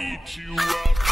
eat you up.